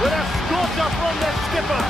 with a scorcher from the skipper.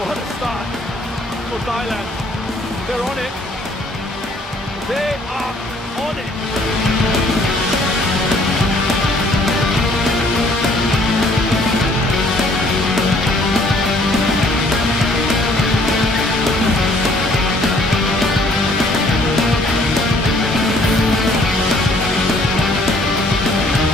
What a start for Thailand. They're on it.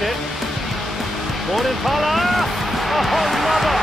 wants it. Bordin Phala! Oh, another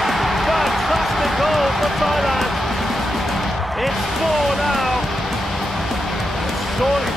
fantastic goal for Thailand. It's four now. Surely.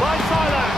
By Thailand.